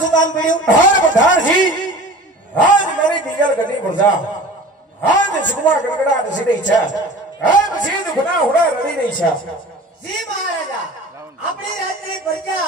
શું કામ પડ્યું હાર બધાજી હાર મારી દિગર ગતિ પ્રજા હાર સુકમા ગડગડા નસીની છે. હાર સીધ ગુના હુડા રવિની છે. જી મહારાજા આપણી રાજ્યની પ્રજા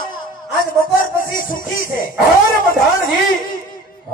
આજ બપોર પછી સુખી છે. હાર બધાજી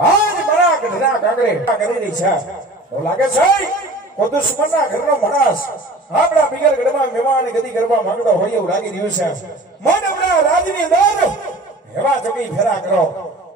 હાર મારા ગઢના કાગડે કરી છે. તો લાગે છે કો દુશ્મનના ઘરનો માણસ આપણા બિગર ગઢમાં મહેમાન ગતિ કરવા માંગતો હોય એવું લાગી રહ્યું છે. મન આપણા રાજની અંદર એવા જમી ફેરા કરો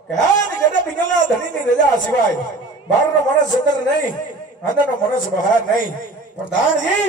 કે હાર ગઢ બિગલના ધણીની રજા સિવાય બહારનો માણસ અંદર નહીં અંદરનો માણસ બહાર નહીં. પ્રધાનજી,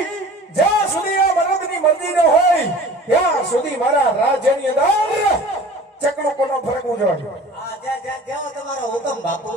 જ્યાં સુધી આ મરદની મરદી ન હોય, ત્યાં સુધી મારા રાજ્યની અંદર ચકલો કોનો ફરક ઉજવાડ્યો આ જ્યાં જ્યાં જ્યાં તમારો હુકમ બાપુ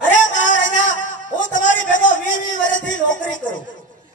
અરે મહારાજા હું તમારી ભેગો વી વી વર્ષથી નોકરી કરું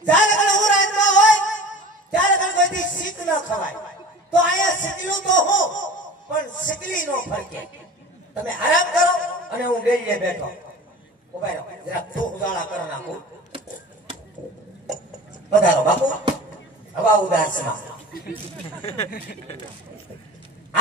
જ્યારે કણ હું રાજમાં હોય ત્યારે કણ કોઈથી શીખ ન ખવાય તો અહીંયા શીખલું તો હું પણ શીખલી નો ફરકે તમે આરામ કરો અને હું ડેલીએ બેઠો ઊભા રહો જરા થૂક ઉજાળા કરી નાખું પધારો બાપુ હવા ઉદાસમાં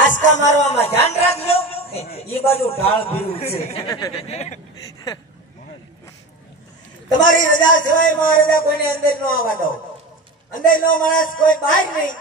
આસ્કા મારવામાં ધ્યાન રાખજો. એ બાજુ ઢાળ ભીરું છે. તમારી રજા સિવાય મહારાજા કોઈને અંદર ન આવવા દો. અંદર નો માણસ કોઈ બહાર નહીં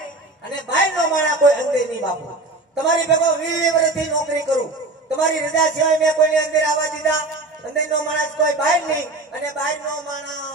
અને બહાર નો માણસ કોઈ અંદર નહીં બાપુ. તમારી ભેગો વીસ વર્ષથી નોકરી કરું. તમારી રજા સિવાય મેં કોઈને અંદર આવવા દીધા. અંદર નો માણસ કોઈ બહાર નહીં અને બહાર નો માણસ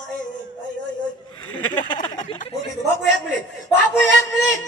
બાપુ, એક મિનિટ બાપુ એક મિનિટ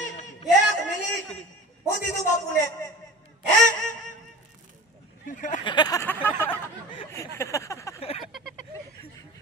એક મિનિટ હું કીધું બાપુને હે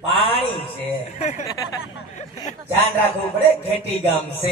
પાણી છે ધ્યાન રાખવું ખેટી ગામ છે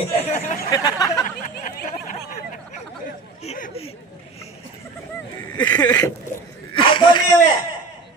આ નહીં હવે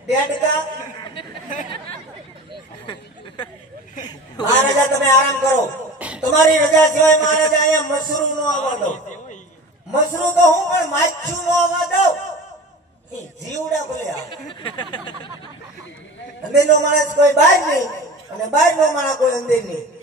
દેડકા મહારાજા તમે આરામ કરો તમારી રજા સિવાય મહારાજા અહીંયા મશરૂ નો આવવા દો મશરૂ તો હું પણ માછું નો આવવા દઉં જીવડા બોલ્યા અંદરનો માણસ કોઈ બહાર નહીં અને બહારનો માણસ કોઈ અંદર નહીં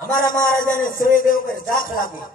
અમારા મહારાજાને સૂર્યદેવ પર ઝાંખ લાગી.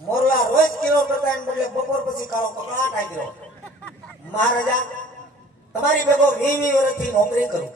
મોરલા રોજ કિલો કરતા એને બદલે બપોર પછી કાળો કકડાટ આવી ગયો મહારાજા, તમારી ભેગો વી વી વર્ષથી નોકરી કરું.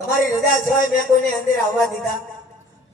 તમારી રજા સિવાય મેં કોઈને અંદર આવવા દીધા.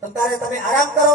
તો તારે તમે આરામ કરો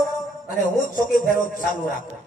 અને હું જ ચોકી ફેરો ચાલુ રાખું.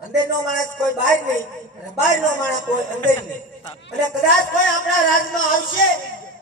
અંદરનો માણસ કોઈ બહાર નહીં અને બહારનો માણસ કોઈ અંદર નહીં. અને કદાચ કોઈ આપણા રાજમાં આવશે,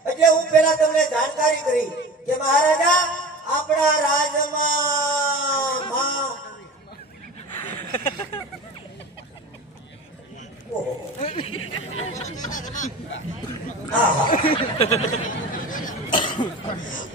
એટલે હું પેલા તમને જાણકારી કરી કે મહારાજા આપણા રાજમાં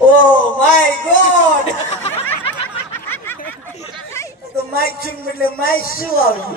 ઓ માય God! તો માય ચુમ એટલે માય શું આવ્યું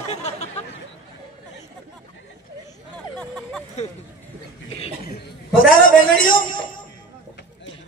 પધારો બેનડીઓ,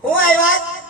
હું આવ્યા?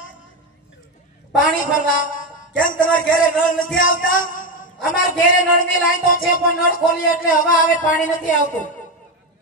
પાણી ભરવા. કેમ તમારે ઘરે નળ નથી આવતા? અમાર ઘેરે નળની લાઈન તો છે, પણ નળ ખોલીએ એટલે હવા આવે, પાણી નથી આવતું.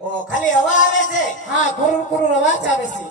ઓ, ખાલી હવા આવે છે? હા કુરુર કુરુર અવાજ આવે છે.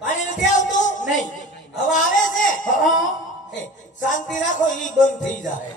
પાણી નથી આવતું? નહીં. હવા આવે છે? શાંતિ રાખો, ઈ બંધ થઈ જાય.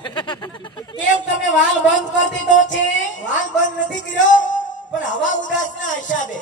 કેમ તમે વાલ બંધ કરી દીધો છે? વાલ બંધ નથી કર્યો, પણ હવા ઉદાસના હિસાબે.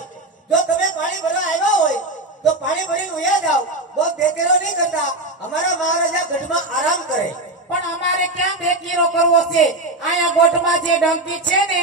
જો તમે પાણી ભરવા આવ્યા હોય તો પાણી ભરી ઉયા જાઓ. બહુ બેકેરો નહીં કરતા. અમારા મહારાજા ગઢમાં આરામ કરે. પણ અમારે ક્યાં બેકીરો કરવો છે? આયા ગોઠમાં જે ડંકી છે ને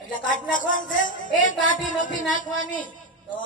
એટલે કાઢ નાખવાનું છે? એ કાઢી નથી નાખવાની. તો?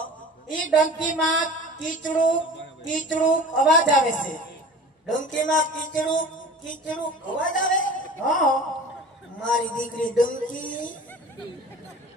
ઈ ડંકીમાં કીચડું કીચડું અવાજ આવે છે. ડંકીમાં કીચડું કીચડું અવાજ આવે? હા. મારી દીકરી ડંકી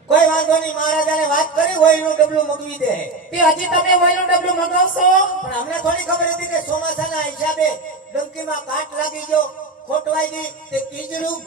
કોઈ વાંધો નહીં મહારાજાને વાત કરી હોય એનું ડબલું મગવી દે. તે હજી તમે વયનું ડબલું મગાવશો? પણ અમને થોડી ખબર હતી કે ચોમાસાના હિસાબે ડંકીમાં કાટ લાગી ગયો ખોટવાઈ ગઈ તે કીચડું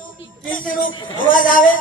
કીચડું અવાજ આવે.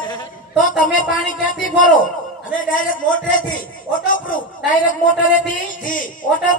તો તમે પાણી ક્યાંથી ભરો? અમે ડાયરેક્ટ મોટરેથી ઓટોપ્રૂફ ડાયરેક્ટ મોટરેથી? જી.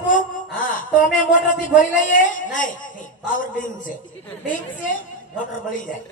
પ્રૂફ હા. તો અમે મોટરથી ભરી લઈએ? નહીં પાવર બીમ છે. બીમ છે? મોટર જાય.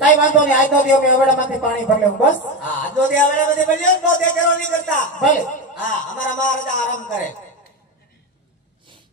કઈ વાંધો નહીં આજનો દિવસ અવેડા માંથી પાણી ભરી લેવું બસ. હા આજનો દે આવે બધી બની નો દેખેરો નહીં કરતા. ભલે. હા અમારા મહારાજા આરામ કરે.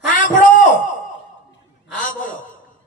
સાંભળો હા બોલો.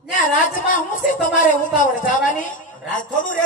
ને રાજમાં હું છે તમારે ઉતાવળ જવાની? રાજ થોડું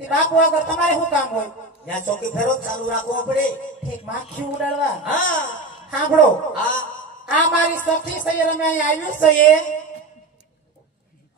તે બાપુ આગળ તમારે શું કામ હોય? ત્યાં ચોકી ફેરો ચાલુ રાખવો પડે. ઠીક માખી ઉડાડવા. હા. સાંભળો હા. આ મારી સખી સૈયર અમે અહીંયા આવ્યું છે એ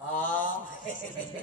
હા હારું, હારું, ભલે આવ્યા. આ પૂછ્યું.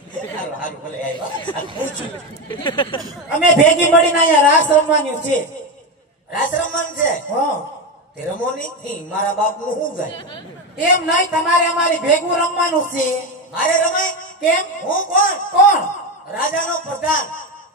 અમે ભેગી મળીને અહીંયા રાસ રમવાનું છે. રાસ રમવાનું છે? તે રમો નહીં. મારા બાપનું શું જાય? એમ નહીં તમારે અમારી ભેગું રમવાનું છે. મારે રમાય? કેમ? હું કોણ? કોણ? રાજાનો પ્રધાન.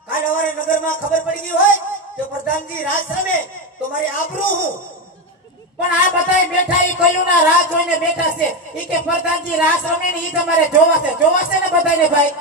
કાલ સવારે નગરમાં ખબર પડી ગઈ હોય તો પ્રધાનજી રાસ રમે તો મારી આબરૂ હું. પણ આ બધા બેઠા એ કયું ના રાહ જોઈને બેઠા છે. એ કે પ્રધાનજી રાસ રમે ને એ તમારે જોવાશે. જોવાશે ને બધાને ભાઈ?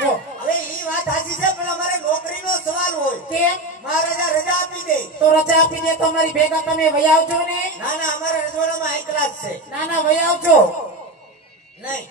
જો. હવે એ વાત સાચી છે પણ અમારે નોકરીનો સવાલ હોય. કે મહારાજા રજા આપી દે. તો રજા આપી દે તો અમારી ભેગા તમે વહી આવજો ને. ના ના અમારે રજવાડામાં હાઈ ક્લાસ છે. ના ના વહી આવજો. નહીં.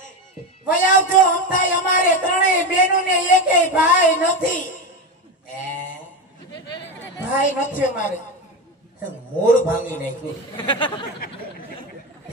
વહી આવજો અમથાઈ અમારે ત્રણેય બેનો ને એકેય ભાઈ નથી. ભાઈ નથી અમારે. મૂળ ભાંગી નાખ્યું.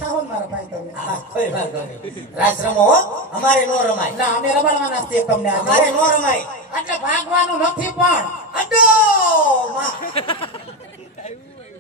થાઓ ને મારા ભાઈ તમે. આ કોઈ વાંધો નહીં. રાસ રમો અમારે નો રમાય. ના અમે રમાડવાના છીએ તમને અમારે નો રમાય. એટલે ભાગવાનું નથી પણ. અડો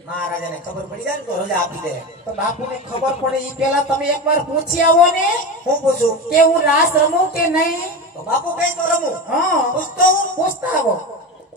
મહારાજાને ખબર પડી જાય ને તો રજા આપી દે. તો બાપુને ખબર પડે એ પેલા તમે એકવાર પૂછી આવો ને. હું પૂછું? કે હું રાસ રમું કે નહીં? તો બાપુ કઈ તો રમું. હા. પૂછતો પૂછતા આવો.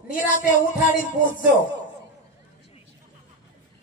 નિરાતે ઉઠાડીને પૂછજો.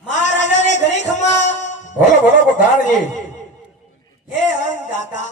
મહારાજાને ઘણી ખમા ભલો ભલો પ્રધાનજી હે અંગદાતા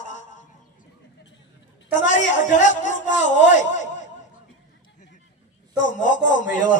તમારી અઢળક કૃપા હોય તો મોકો મળ્યો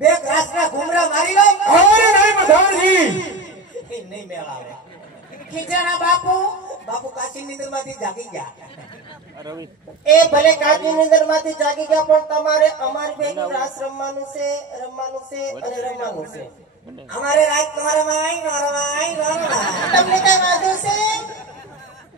બે ગ્રાસના ઘુમરા મારી લો. અરે નહીં પ્રધાનજી નહીં મેળ આવે બાપુ બાપુ કાશી નીંદરમાંથી જાગી ગયા. એ ભલે કાચી નીંદરમાંથી જાગી ગયા પણ તમારે અમારી ભેગી રાસ રમવાનું છે રમવાનું છે અને રમવાનું છે. અમારે રાત તમારા માય નો રમાય નો તમને કઈ વાંધો છે?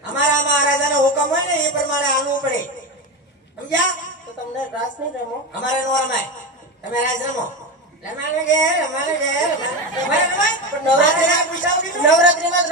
અમારા મહારાજાનો હુકમ હોય ને એ પ્રમાણે આવવું પડે. સમજ્યા? તો તમને રાસ નહીં રમો. અમારે નોરમાય તમે રાજ રમો. નવરાત્રીમાં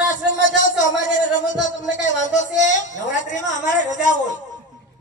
જાઓ છો અમારે એને રમો તમને કઈ વાંધો છે? નવરાત્રીમાં અમારે રજા હોય.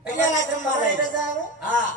એટલે તમારી રજા આવે? હા.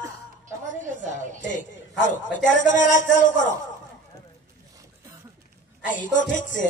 તમારી રજા આવે. ઠીક. સારું અત્યારે તમે રાજ ચાલુ કરો. આ એ તો ઠીક છે.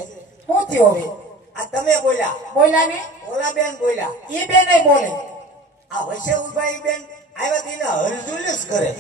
શું થયું હવે? આ તમે બોલ્યા. બોલ્યા ને ઓલા બેન બોલ્યા. એ બેન બોલે. આ વચ્ચે ઊભા એ બેન આવ્યા તો એને હલઝુલ જ કરે.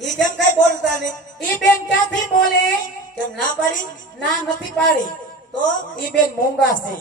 ઈ કેમ કઈ બોલતા નહીં. એ બેન ક્યાંથી બોલે? કેમ ના પાડી? ના નથી પાડી. તો? એ બેન મૂંગા છે.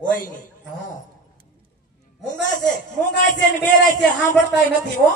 હોય હા. મૂંગા છે? મૂંગા છે ને બેરાય છે સાંભળતા નથી હો.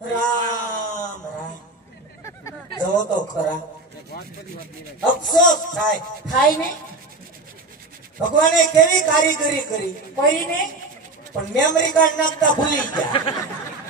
રામ રામ. જવો તો ખરા. અફસોસ થાય. થાય ને? ભગવાને કેવી કારીગરી કરી? કરીને પણ મેમરી કાર્ડ નાખતા ભૂલી ગયા.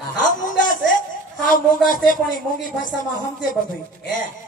હા મૂંગા છે? હા મૂંગા છે પણ એ મૂંગી ભાષામાં સમજે બધું.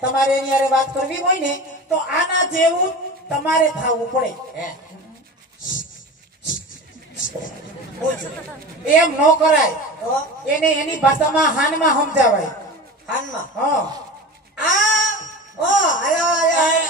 તમારે એની અરે વાત કરવી હોય ને તો આના જેવું તમારે થવું પડે. એમ ન કરાય. એને એની ભાષામાં હાનમાં સમજાવાય. હાનમાં? હા. આ ઓ હાલો.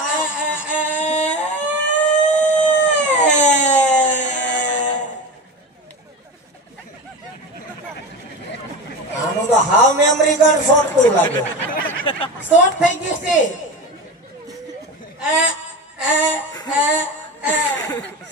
તો હાવ મેમરી કાર્ડ શોર્ટ લાગે. શોર્ટ થઈ ગયું છે.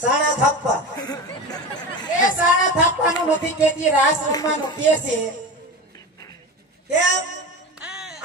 સાડા થપ્પા એ સાડા થાપવાનું નથી કેતી રાસ રમવાનું કે છે કેમ?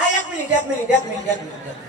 આ એક મિનિટ એક મિનિટ એક મિનિટ એક મિનિટ.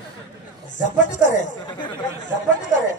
ઝપટ કરે ઝપટ કરે.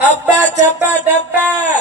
અબ્બા ચબ્બા ડબ્બા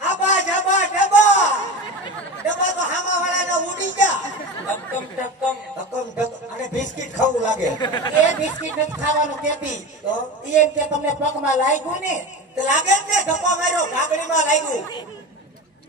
આબા જબા ડબા ડબા તો હામા વાળાના ઉડી ગયા ટપકમ ટપકમ ધક્કમ ધક્કમ અને બિસ્કિટ ખાવું લાગે એ બિસ્કિટ નથી ખાવાનું કેતી તો એ કે તમને પગમાં લાગ્યું ને તો લાગે જ ને ધક્કો માર્યો લાગ્યું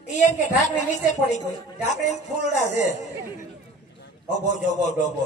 એ કે ઢાકણી નીચે પડી ગઈ. ઢાકડી ફૂલડા છે. અબો જબો ડબો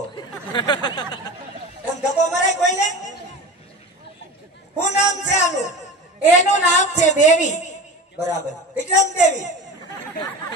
એમ ધક્કો મારે કોઈને? શું નામ છે આનું? એનું નામ છે દેવી. બરાબર. કેટલામ દેવી.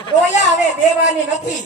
ડોયા હવે દેવાની નથી.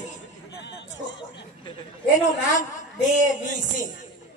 એનું નામ દેવી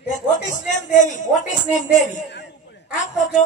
તે ગોટીશ name Devi. What name Devi. આમ તો જો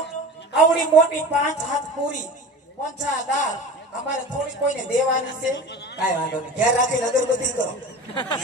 આવડી મોટી પાંચ હાથ પૂરી પંચાદાર અમારે થોડી કોઈને દેવાની છે. કાંઈ વાંધો નહીં. ઘેર રાખીને અગરબત્તી કરો.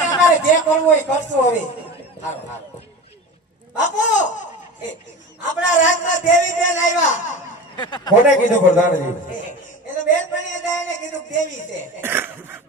અમારે જે કરવું હોય કરશું હવે. હાલો હાલો બાપુ આપણા રાજમાં દેવી બેન આવ્યા. કોને કીધું પ્રધાનજી? એ તો બેનપણીએ તો એને કીધું દેવી છે.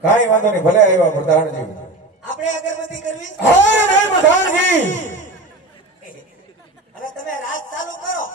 કઈ વાંધો નહીં ભલે આવ્યા પ્રધાનજી. આપણે અગરબત્તી કરવી? હા પ્રધાનજી. અરે તમે રાત ચાલુ કરો.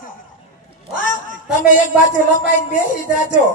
તમે એક બાજુ લંબાઈને બેસી જાજો.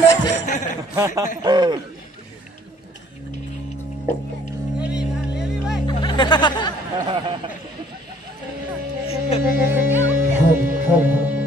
નથી. હમ, હમ.